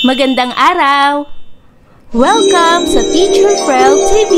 Magandang araw! Welcome sa Teacher Frel TV!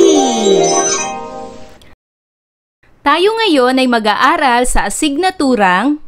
Tayo ngayon ay mag-aaral sa asignaturang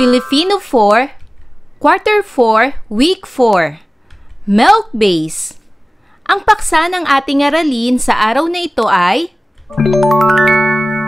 Filipino 4, Quarter 4, Week 4, Milk Base. Ang paksa ng ating aralin sa araw na ito ay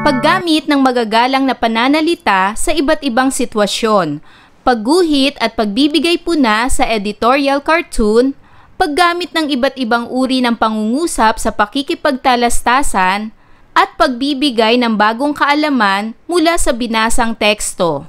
Paggamit ng magagalang na pananalita sa iba't ibang sitwasyon, pagguhit at pagbibigay puna sa editorial cartoon, paggamit ng iba't ibang uri ng pangungusap sa pakikipagtalastasan, at pagbibigay ng bagong kaalaman mula sa binasang teksto.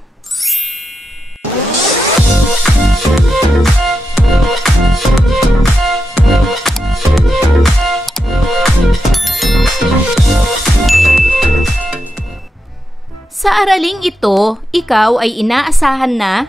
Sa araling ito, ikaw ay inaasahan na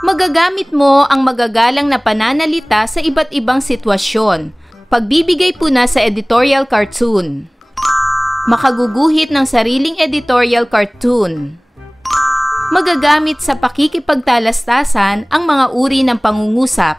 magagamit mo ang magagalang na pananalita sa iba't ibang sitwasyon. Pagbibigay po na sa editorial cartoon. Makaguguhit ng sariling editorial cartoon. Magagamit sa pakikipagtalastasan ang mga uri ng pangungusap.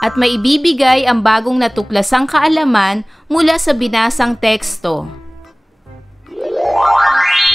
At maibibigay ang bagong natuklasang kaalaman mula sa binasang teksto.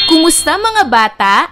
Kumusta mga bata?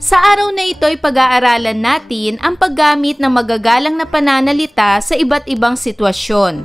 Sa araw na ito ay pag-aaralan natin ang paggamit ng magagalang na pananalita sa iba't ibang sitwasyon.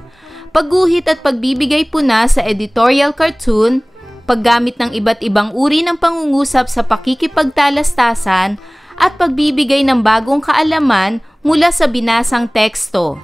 Pagguhit at pagbibigay puna sa editorial cartoon, paggamit ng iba't ibang uri ng pangungusap sa pakikipagtalastasan, at pagbibigay ng bagong kaalaman mula sa binasang teksto.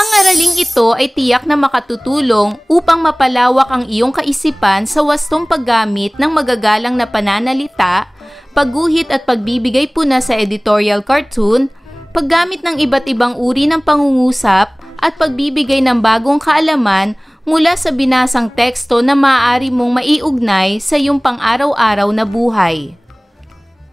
Ang araling ito ay tiyak na makatutulong upang mapalawak ang iyong kaisipan sa wastong paggamit ng magagalang na pananalita, pagguhit at pagbibigay puna sa editorial cartoon, paggamit ng iba't ibang uri ng pangungusap at pagbibigay ng bagong kaalaman mula sa binasang teksto na maaari mong maiugnay sa iyong pang-araw-araw na buhay.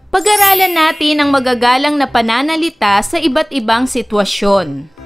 Pag-aralan natin ang magagalang na pananalita sa iba't ibang sitwasyon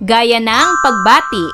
gaya ng pagbati.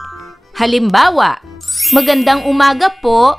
Halimbawa, magandang umaga po,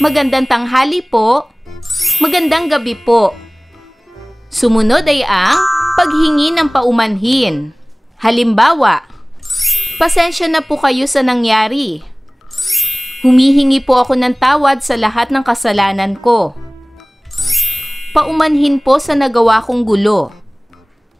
magandang tanghali po, magandang gabi po. Sumunod ay ang paghingi ng paumanhin. Halimbawa, pasensya na po kayo sa nangyari. Humihingi po ako ng tawad sa lahat ng kasalanan ko. Paumanhin po sa nagawa kong gulo.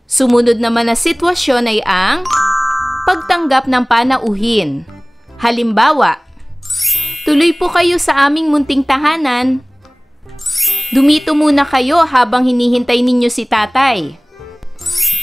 Sumunod naman na sitwasyon ay ang pagtanggap ng panauhin. Halimbawa, tuloy po kayo sa aming munting tahanan. Dumito muna kayo habang hinihintay ninyo si tatay.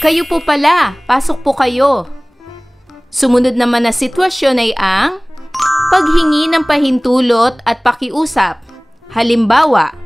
Kayo po pala, pasok po kayo. Sumunod naman na sitwasyon ay ang paghingi ng pahintulot at pakiusap. Halimbawa,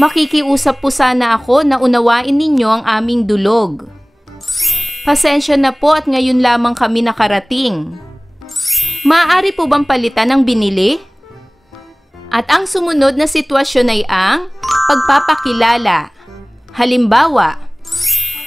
Makikiusap po sana ako na unawain ninyo ang aming dulog. Pasensya na po at ngayon lamang kami nakarating. Maaari po bang palitan ang binili? At ang sumunod na sitwasyon ay ang pagpapakilala. Halimbawa,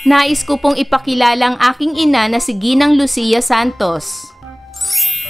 nais ko pong ipakilala ang aking ina na si Ginang Lucia Santos.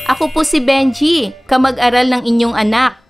Ako po si Benji, kamag-aral ng inyong anak.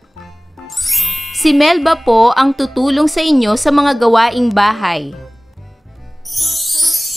Si Melba po ang tutulong sa inyo sa mga gawaing bahay.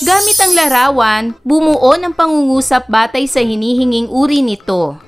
Gamit ang larawan, bumuo ng pangungusap batay sa hinihinging uri nito.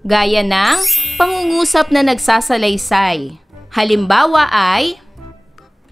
Gaya ng pangungusap na nagsasalaysay. Halimbawa ay,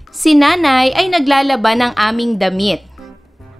Si nanay ay naglalaban ng aming damit.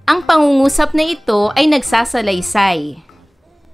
Ang pangungusap na ito ay nagsasalaysay.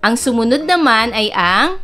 Ang sumunod naman ay ang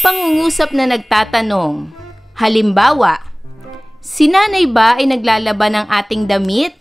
pangungusap na nagtatanong. Halimbawa, si nanay ba ay naglalaban ng ating damit?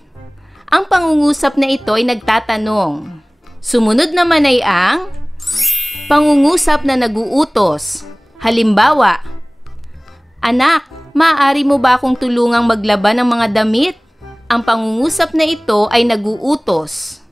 Ang pangungusap na ito ay nagtatanong. Sumunod naman ay ang pangungusap na naguutos. Halimbawa, Anak, maaari mo ba akong tulungang maglaban ng mga damit? Ang pangungusap na ito ay naguutos.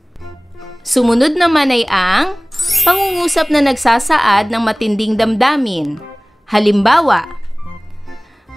Sumunod naman ay ang pangungusap na nagsasaad ng matinding damdamin. Halimbawa,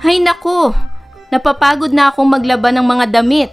Hay nako, napapagod na akong maglaban ng mga damit.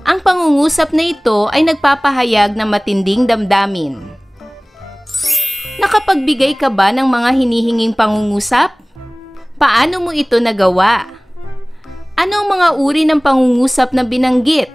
Ang pangungusap na ito ay nagpapahayag ng matinding damdamin. Nakapagbigay ka ba ng mga hinihinging pangungusap? Paano mo ito nagawa? Ano ang mga uri ng pangungusap na binanggit?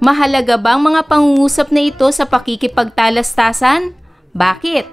Mahalaga ba ang mga pangungusap na ito sa pakikipagtalastasan? Bakit?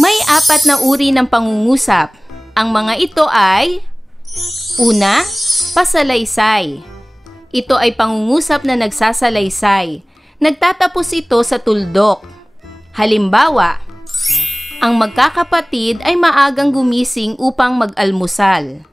May apat na uri ng pangungusap. Ang mga ito ay Una, pasalaysay. Ito ay pangungusap na nagsasalaysay. Nagtatapos ito sa tuldok. Halimbawa, ang magkakapatid ay maagang gumising upang mag-almusal.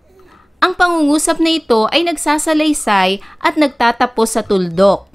Ang pangungusap na ito ay nagsasalaysay at nagtatapos sa tuldok.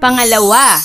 Pangalawa,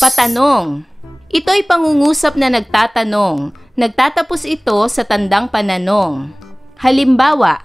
patanong. Ito ay pangungusap na nagtatanong. Nagtatapos ito sa tandang pananong. Halimbawa,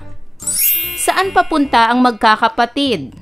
saan papunta ang magkakapatid?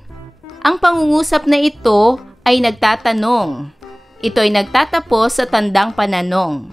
Ang pangungusap na ito ay nagtatanong. Ito ay nagtatapos sa tandang pananong.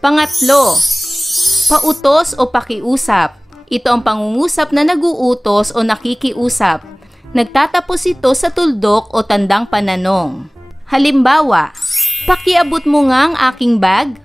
Pangatlo, pautos o pakiusap. Ito ang pangungusap na naguutos o nakikiusap. Nagtatapos ito sa tuldok o tandang pananong. Halimbawa, pakiabot mo nga ang aking bag.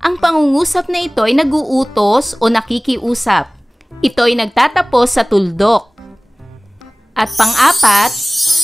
Ang pangungusap na ito ay naguutos o nakikiusap. Ito ay nagtatapos sa tuldok. At pang-apat,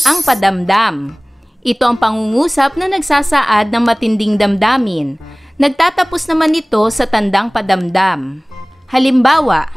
ang padamdam. Ito ang pangungusap na nagsasaad ng matinding damdamin. Nagtatapos naman ito sa tandang padamdam. Halimbawa,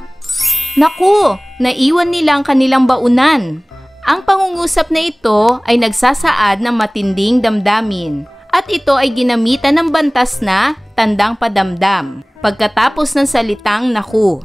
Naku, naiwan nila ang kanilang baunan. Ang pangungusap na ito ay nagsasaad ng matinding damdamin at ito ay ginamitan ng bantas na tandang padamdam pagkatapos ng salitang naku.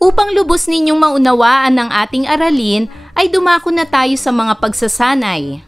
Upang lubos ninyong maunawaan ng ating aralin ay dumako na tayo sa mga pagsasanay.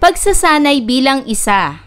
Pagsasanay bilang isa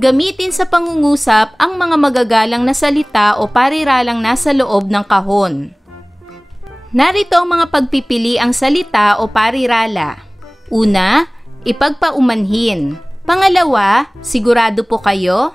Gamitin sa pangungusap ang mga magagalang na salita o pariralang nasa loob ng kahon. Narito ang mga pagpipili ang salita o parirala. Una, ipagpaumanhin. Pangalawa, sigurado po kayo.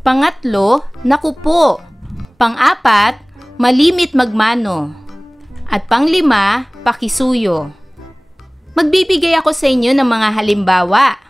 Pangatlo, naku po. Pangapat, malimit magmano. At panglima, pakisuyo. Magbibigay ako sa inyo ng mga halimbawa.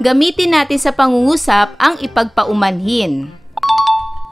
Gamitin natin sa pangungusap ang ipagpaumanhin.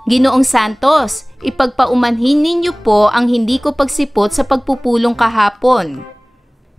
Ginoong Santos, ipagpaumanhin ninyo po ang hindi ko pagsipot sa pagpupulong kahapon.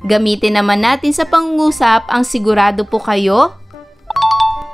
Gamitin naman natin sa pangungusap ang sigurado po kayo.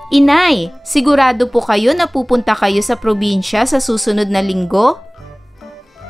Inay, sigurado po kayo na pupunta kayo sa probinsya sa susunod na linggo?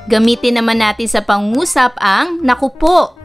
Gamitin naman natin sa pangungusap ang naku po.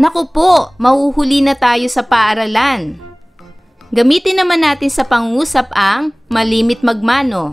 Naku po, mauhuli na tayo sa paaralan. Gamitin naman natin sa pangusap ang malimit magmano.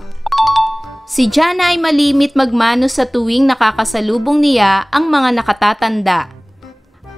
Si Jana ay malimit magmano sa tuwing nakakasalubong niya ang mga nakatatanda.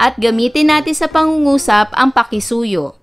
At gamitin natin sa pangungusap ang pakisuyo.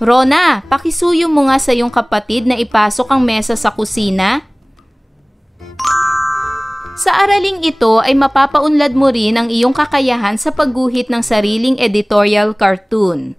Rona, pakisuyo mo nga sa iyong kapatid na ipasok ang mesa sa kusina. Sa araling ito ay mapapaunlad mo rin ang iyong kakayahan sa pagguhit ng sariling editorial cartoon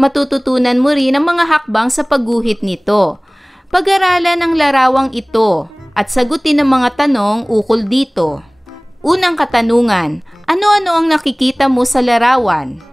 matututunan mo rin ang mga hakbang sa pagguhit nito. Pag-aralan ang larawang ito at sagutin ang mga tanong ukol dito. Unang katanungan, ano-ano ang nakikita mo sa larawan?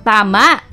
Tama!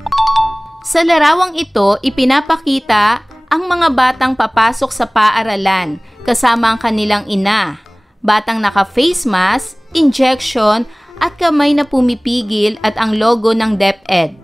Sa larawang ito, ipinapakita ang mga batang papasok sa paaralan kasama ang kanilang ina. Batang naka-face mask, injection at kamay na pumipigil at ang logo ng DepEd.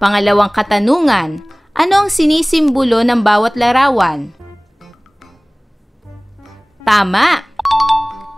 Pangalawang katanungan, ano ang sinisimbolo ng bawat larawan? Tama!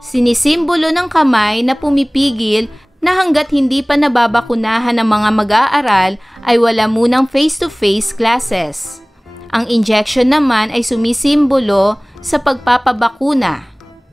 Sinisimbolo ng kamay na pumipigil na hanggat hindi pa nababakunahan ng mga mag-aaral ay wala munang face-to-face classes. Ang injection naman ay sumisimbolo sa pagpapabakuna.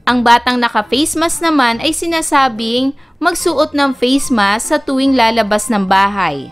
Ang batang naka-face mask naman ay sinasabing magsuot ng face mask sa tuwing lalabas ng bahay.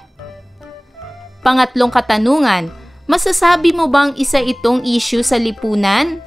Pangatlong katanungan, masasabi mo bang isa itong issue sa lipunan?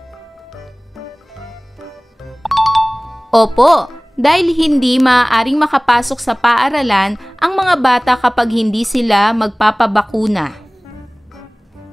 Opo, dahil hindi maaaring makapasok sa paaralan ang mga bata kapag hindi sila magpapabakuna.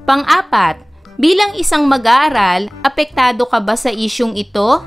Pang-apat, bilang isang mag-aaral, apektado ka ba sa isyong ito?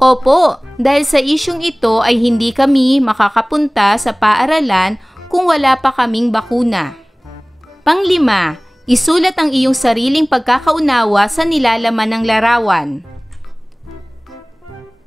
Opo, dahil sa isyong ito ay hindi kami makakapunta sa paaralan kung wala pa kaming bakuna. Panglima, isulat ang iyong sariling pagkakaunawa sa nilalaman ng larawan.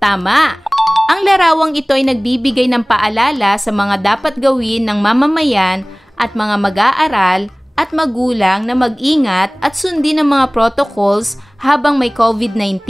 Tama! Ang larawang ito ay nagbibigay ng paalala sa mga dapat gawin ng mamamayan at mga mag-aaral at magulang na mag-ingat at sundin ang mga protocols habang may COVID-19.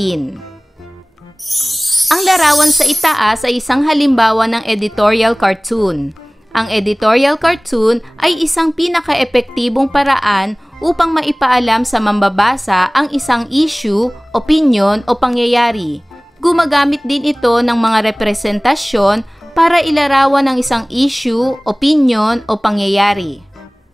Ang larawan sa itaas ay isang halimbawa ng editorial cartoon. Ang editorial cartoon ay isang pinaka-epektibong paraan upang maipaalam sa mambabasa ang isang issue, opinion o pangyayari. Gumagamit din ito ng mga representasyon para ilarawan ang isang issue, opinion o pangyayari.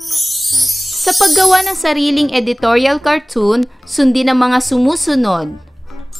Sa paggawa ng sariling editorial cartoon, sundin ang mga sumusunod.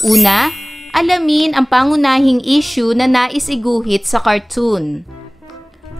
Una, alamin ang pangunahing issue na nais iguhit sa cartoon.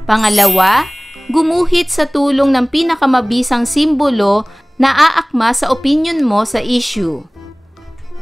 Pangalawa, gumuhit sa tulong ng pinakamabisang simbolo na aakma sa opinion mo sa issue.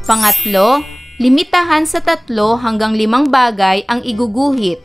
Pangatlo, limitahan sa tatlo hanggang limang bagay ang iguguhit.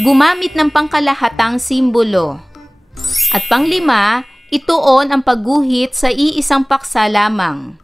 Gumamit ng pangkalahatang simbolo. At panglima, ituon ang pagguhit sa iisang paksa lamang.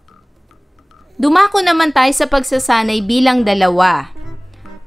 Dumako naman tayo sa pagsasanay bilang dalawa.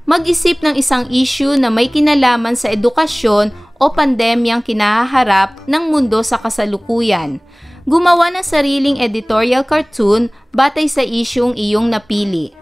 Mag-isip ng isang issue na may kinalaman sa edukasyon o pandemyang kinaharap ng mundo sa kasalukuyan. Gumawa ng sariling editorial cartoon batay sa isyung iyong napili.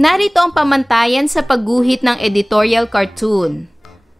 Narito ang pamantayan sa pagguhit ng editorial cartoon.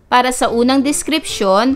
Para sa unang description,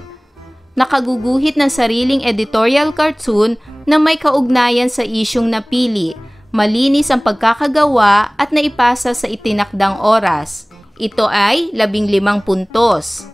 nakaguguhit ng sariling editorial cartoon na may kaugnayan sa isyung napili malinis ang pagkakagawa at naipasa sa itinakdang oras. Ito ay 15 puntos.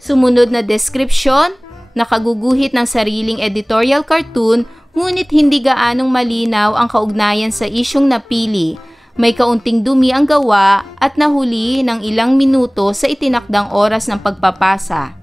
Sumunod na description, nakaguguhit ng sariling editorial cartoon ngunit hindi gaanong malinaw ang kaugnayan sa isyong napili. May kaunting dumi ang gawa at nahuli ng ilang minuto sa itinakdang oras ng pagpapasa.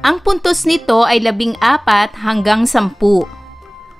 Ang puntos nito ay 14 hanggang 10.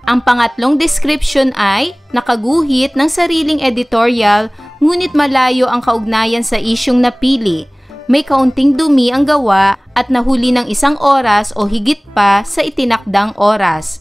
Ang pangatlong description ay nakaguhit ng sariling editorial ngunit malayo ang kaugnayan sa isyong napili. May kaunting dumi ang gawa at nahuli ng isang oras o higit pa sa itinakdang oras.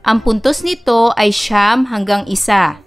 Ang puntos nito ay siyam hanggang isa.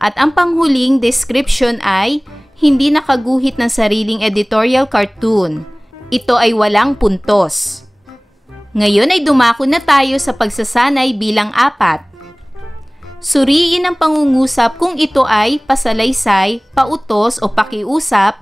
At ang panghuling description ay hindi nakaguhit ng sariling editorial cartoon. Ito ay walang puntos. Ngayon ay dumako na tayo sa pagsasanay bilang apat. Suriin ang pangungusap kung ito ay pasalaysay, pautos o pakiusap,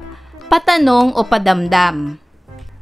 patanong o padamdam.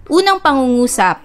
Unang pangungusap,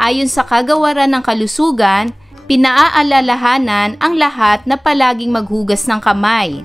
ayon sa kagawaran ng kalusugan, pinaaalalahanan ang lahat na palaging maghugas ng kamay.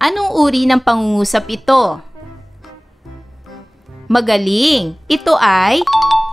Anong uri ng pangungusap ito? Magaling! Ito ay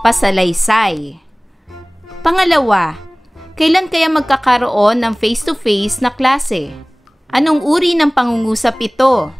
pasalaysay. Pangalawa, kailan kaya magkakaroon ng face-to-face na klase? Anong uri ng pangungusap ito?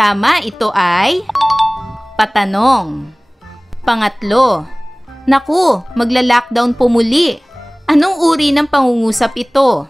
Tama, ito ay patanong. Pangatlo, naku, magla-lockdown po muli. Anong uri ng pangungusap ito?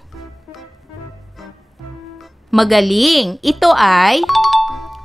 Magaling, ito ay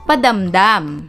padamdam.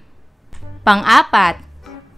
Pang-apat,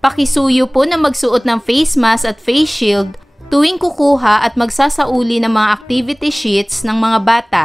Pakisuyo po na magsuot ng face mask at face shield tuwing kukuha at magsasauli ng mga activity sheets ng mga bata.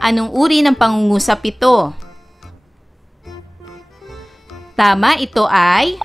Anong uri ng pangungusap ito? Tama, ito ay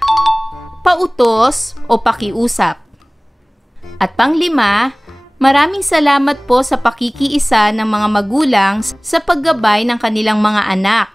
pautos o pakiusap. At panglima, maraming salamat po sa pakikiisa ng mga magulang sa paggabay ng kanilang mga anak.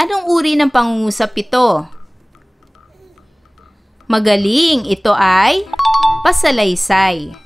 Anong uri ng pangungusap ito? Magaling, ito ay pasalaysay.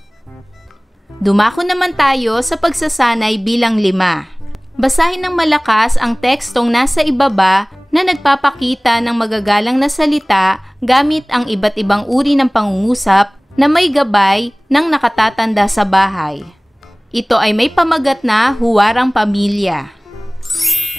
Dumako naman tayo sa pagsasanay bilang lima. Basahin ng malakas ang tekstong nasa ibaba na nagpapakita ng magagalang na salita gamit ang iba't ibang uri ng pangungusap na may gabay ng nakatatanda sa bahay. Ito ay may pamagat na huwarang pamilya.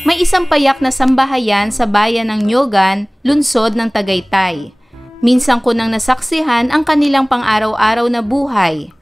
May isang payak na sambahayan sa bayan ng Nyogan, lunsod ng Tagaytay. Minsan ko nang nasaksihan ang kanilang pang-araw-araw na buhay.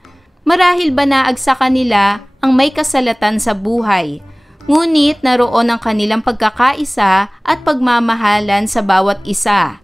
Marahil ba naag sa kanila ang may kasalatan sa buhay, ngunit naroon ang kanilang pagkakaisa at pagmamahalan sa bawat isa.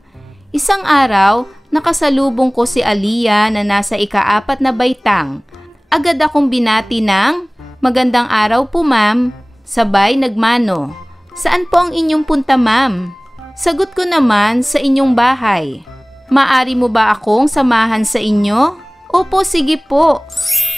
Isang araw, nakasalubong ko si Aliyah na nasa ikaapat na baitang. Agad akong binati ng, Magandang araw po ma'am, sabay nagmano. Saan po ang inyong punta ma'am? Sagot ko naman sa inyong bahay. Maari mo ba akong samahan sa inyo? Opo, sige po.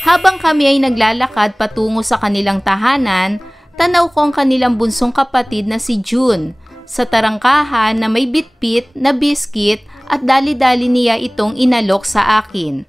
Habang kami ay naglalakad patungo sa kanilang tahanan, tanaw ko ang kanilang bunsong kapatid na si June sa tarangkahan na may bitbit na biskit at dali-dali niya itong inalok sa akin.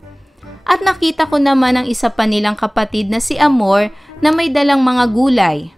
At nakita ko naman ang isa pa nilang kapatid na si Amor na may dalang mga gulay.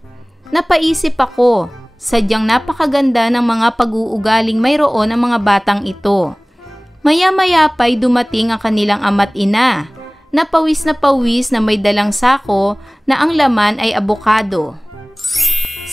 Napaisip ako, sadyang napakaganda ng mga pag-uugaling mayroon ng mga batang ito. Maya-maya pa'y dumating ang kanilang ama't ina, na pawis na pawis na may dalang sako na ang laman ay abokado.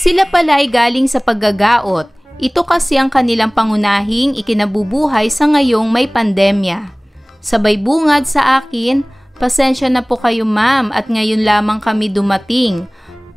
Sila pala ay galing sa paggagaot. Ito kasi ang kanilang pangunahing ikinabubuhay sa ngayong may pandemya. Sabay bungad sa akin, pasensya na po kayo ma'am at ngayon lamang kami dumating.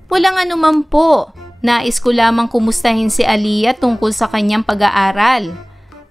Walang anuman po, nais ko lamang kumustahin si Aliyah tungkol sa kanyang pag-aaral.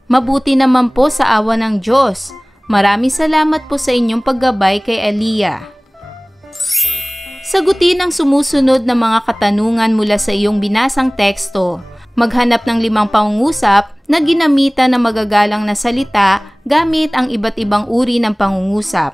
Mabuti naman po sa awa ng Diyos. Maraming salamat po sa inyong paggabay kay Aliyah. Sagutin ang sumusunod na mga katanungan mula sa iyong binasang teksto. Maghanap ng limang pangungusap na ginamitan ng magagalang na salita gamit ang iba't ibang uri ng pangungusap.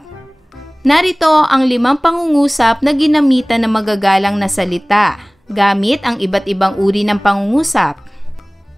Narito ang limang pangungusap na ginamitan ng magagalang na salita gamit ang iba't ibang uri ng pangungusap.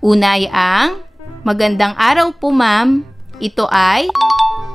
Una ay ang Magandang araw po ma'am. Ito ay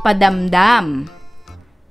padamdam.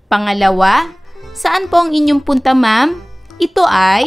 Pangalawa, Saan po ang inyong punta ma'am? Ito ay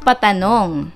patanong.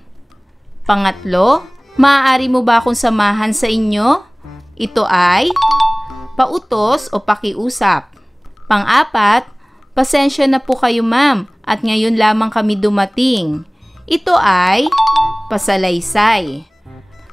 Pangatlo, maaari mo ba akong samahan sa inyo? Ito ay pautos o pakiusap. Pang-apat, pasensya na po kayo ma'am at ngayon lamang kami dumating. Ito ay pasalaysay.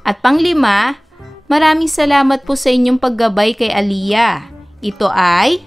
At panglima, maraming salamat po sa inyong paggabay kay Aliyah. Ito ay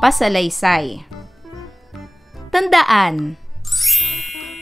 pasalaysay. Tandaan,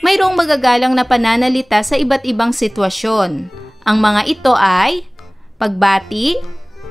mayroong magagalang na pananalita sa iba't ibang sitwasyon. Ang mga ito ay pagbati,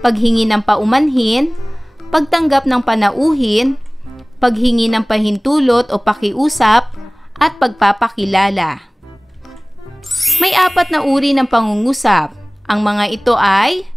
paghingi ng paumanhin, pagtanggap ng panauhin, paghingi ng pahintulot o pakiusap, at pagpapakilala. May apat na uri ng pangungusap. Ang mga ito ay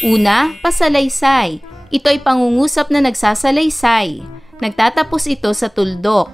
Una, pasalaysay. Ito ay pangungusap na nagsasalaysay. Nagtatapos ito sa tuldok.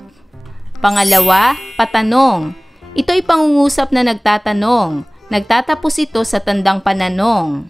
Pangalawa, patanong. Ito ay pangungusap na nagtatanong. Nagtatapos ito sa tandang pananong.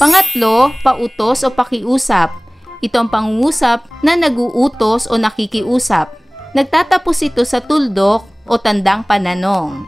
Pangatlo, pautos o pakiusap. Ito ang pangungusap na naguutos o nakikiusap. Nagtatapos ito sa tuldok o tandang pananong.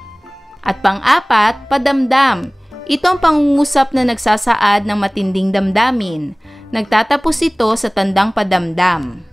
At pang-apat, padamdam. Ito ang pangungusap na nagsasaad ng matinding damdamin. Nagtatapos ito sa tandang padamdam.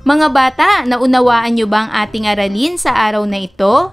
Mga bata, naunawaan niyo ba ang ating aralin sa araw na ito?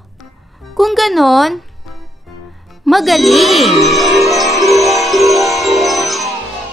Kung ganon, magaling!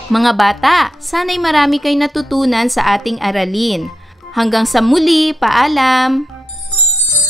Mga bata, sana'y marami kayong natutunan sa ating aralin. Hanggang sa muli, paalam!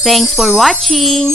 Thanks for watching!